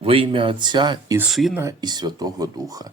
Во ім'я Отця і Сина, і Святого Духа.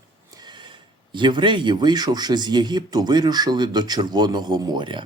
Євреї, вийшовши з Єгипту, вирушили до Червоного моря.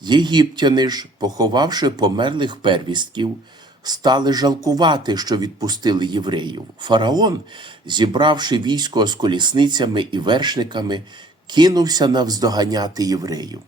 Єгиптяни ж, поховавши померлих первістків, стали жалкувати, що відпустили євреїв. Фараон, зібравши військо з колісницями і вершниками, кинувся навздоганяти євреїв.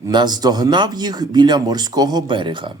Наздогнав їх біля морського берега.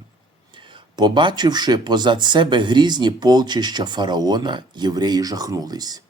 Побачивши позад себе грізні полчища фараона, євреї жахнулись.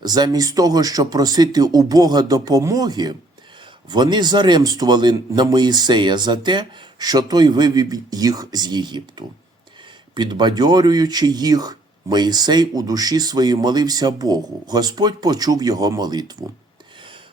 Замість того, щоб просити у Бога допомоги, вони заремствували на Моїсея за те, що той вивів їх з Єгипту. Підбадьорюючи їх, Моїсей у душі своїй молився Богу. Господь почув його молитву.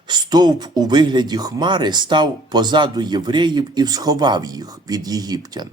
Стовп у вигляді хмари став позаду євреїв і сховав їх від єгиптян.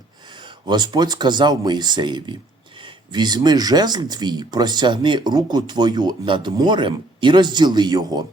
Господь сказав Моїсеєві: Візьми жезл твій, простягни руку твою над морем і розділи його.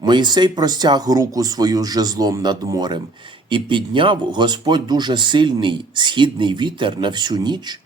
Моїсей простяг руку свою з жезлом над морем і підняв Господь дуже сильний східний вітер на всю ніч,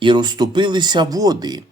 і розступилися води,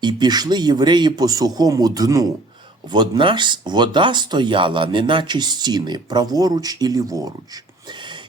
і пішли євреї по сухому дну. Водна ж вода стояла, неначе стіни, праворуч і ліворуч.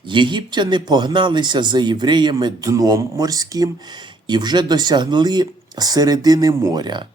Єгиптяни погналися за євреями дном морським і вже досягли середини моря.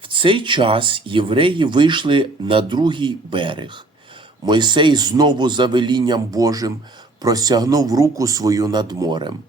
В цей час євреї вийшли на другий берег. Мойсей знову за велінням Божим простягнув руку свою над морем.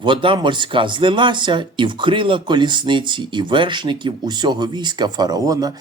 Вода морська злилася і вкрила колісниці і вершників усього війська фараона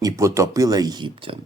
і потопила єгиптян.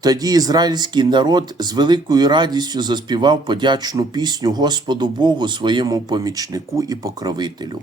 Тоді ізраїльський народ з великою радістю заспівав подячну пісню Господу Богу своєму помічнику і покровителю.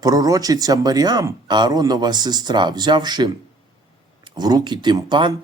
Пророчиця Маріам, Ааронова сестра, взявши в руки тимпан,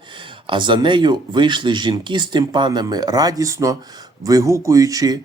а за нею вийшли жінки з тимпанами, радісно вигукуючи,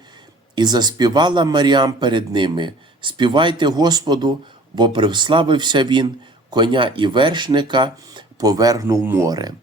і заспівала Маріам перед ними: Співайте Господу, бо привславився він, коня і вершника повернув море.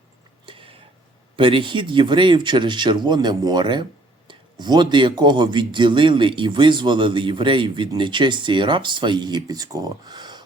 Перехід євреїв через Червоне море, води якого відділили і визволили євреїв від нечестя і рабства єгипетського,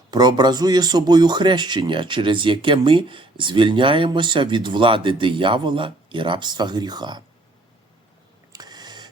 прообразує собою хрещення, через яке ми звільняємося від влади диявола і рабства гріха.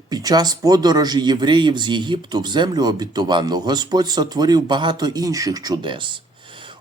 Під час подорожі євреїв з Єгипту в землю обітовану Господь сотворив багато інших чудес.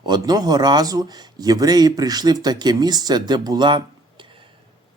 Одного разу євреї прийшли в таке місце, де була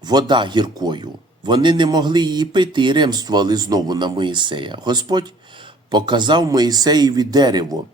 вода гіркою. Вони не могли її пити і ремствували знову на Моїсея. Господь показав Моїсеєві дерево.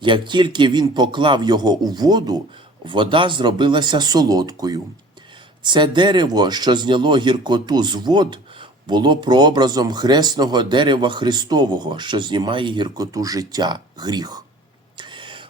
Як тільки він поклав його у воду, вода зробилася солодкою. Це дерево, що зняло гіркоту з вод, було прообразом хресного дерева Христового, що знімає гіркоту життя, гріх.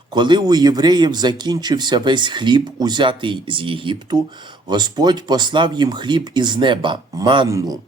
Коли у євреїв закінчився весь хліб, узятий з Єгипту, Господь послав їм хліб із неба, манну.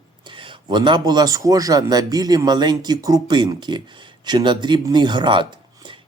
Вона була схожа на білі маленькі крупинки чи на дрібний град,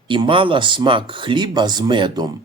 і мала смак хліба з медом.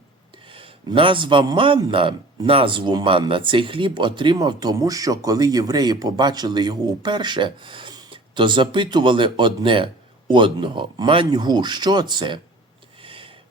Назва манна, назву манна цей хліб отримав тому, що коли євреї побачили його уперше, то запитували одне одного: Маньгу, що це?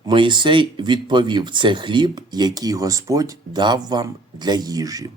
Моїсей відповів: це хліб, який Господь дав вам для їжі.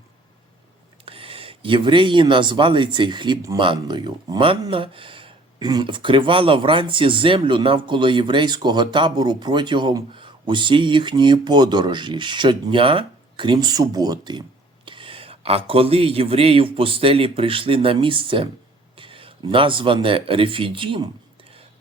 Євреї назвали цей хліб манною. Манна вкривала вранці землю навколо єврейського табору протягом усієї їхньої подорожі щодня, крім суботи. А коли євреї в постелі прийшли на місце, назване Рефідім,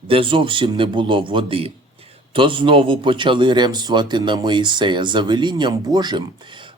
де зовсім не було води, то знову почали ремствувати на Моїсея. За велінням Божим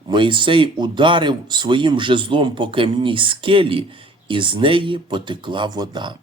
Моїсей ударив своїм жезлом по кам'яній скелі, і з неї потекла вода.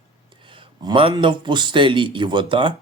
Манна в пустелі і вода,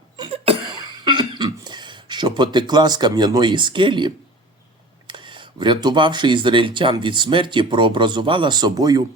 що потекла з кам'яної скелі, врятувавши ізраїльтян від смерті, прообразувала собою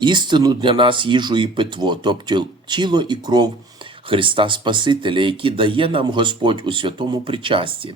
істину для нас їжу і питво, тобто тіло і кров Христа Спасителя, які дає нам Господь у святому причасті,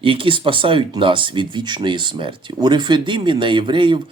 які спасають нас від вічної смерті. У Рефедимі на євреїв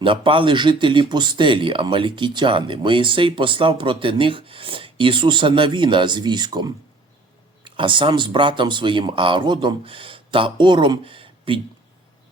напали жителі пустелі, амалікітяни. Моїсей послав проти них Ісуса Навіна з військом, а сам з братом своїм Аародом та Ором під,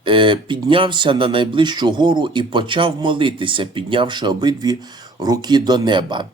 е, піднявся на найближчу гору і почав молитися, піднявши обидві руки до неба,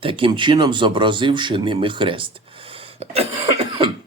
таким чином зобразивши ними хрест.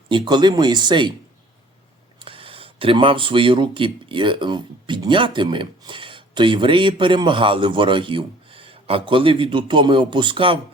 І коли Моїсей тримав свої руки е, піднятими, то євреї перемагали ворогів. А коли від утоми опускав,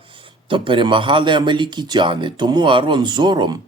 то перемагали амелікітяни. Тому Аарон з Ором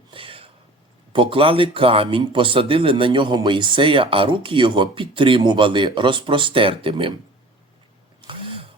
поклали камінь, посадили на нього Моїсея, а руки його підтримували розпростертими.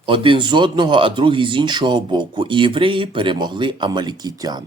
Один з одного, а другий з іншого боку, і євреї перемогли амалікітян.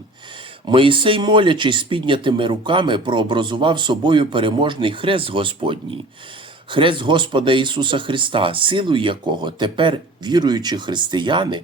Моїсей, молячись з піднятими руками, прообразував собою переможний хрест Господній, хрест Господа Ісуса Христа, силою якого тепер віруючі християни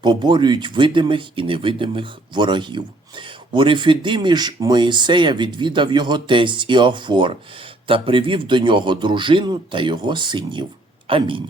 поборюють видимих і невидимих ворогів. У Рефідимі ж Моїсея відвідав його тесть Іофор та привів до нього дружину та його синів. Амінь.